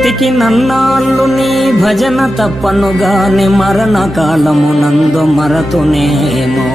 బ్రతికి నన్నాళ్ళు నీ భజన తప్పనుగాని మరణ కాలమునందు మరతునేమో.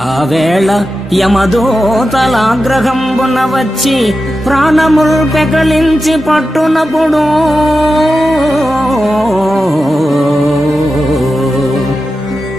ఆ వేళ యమదూతలాగ్రహంబున వచ్చి ప్రాణముల్ పెకలించి పట్టునప్పుడు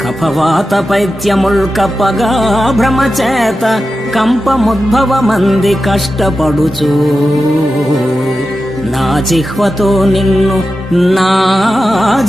కపవాత పైత్యముల్ కప్పగా భ్రమచేత కంపముద్భవమంది కష్టపడుచూ. జిహ్వతో నిన్ను నా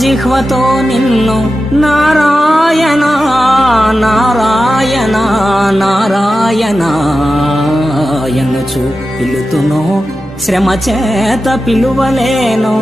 జిహ్వతో నిన్ను నారాయణ నారాయణ నారాయణ పిలుతునో శ్రమ చేత పిలువలేను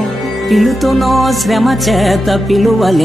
పిలుతునో శ్రమ చేత పిలువలేను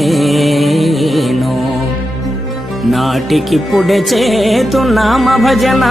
నాటికిప్పుడే చేతు నామ భజన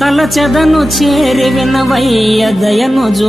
తలచెదను చేరి వినవయ్య దయను జో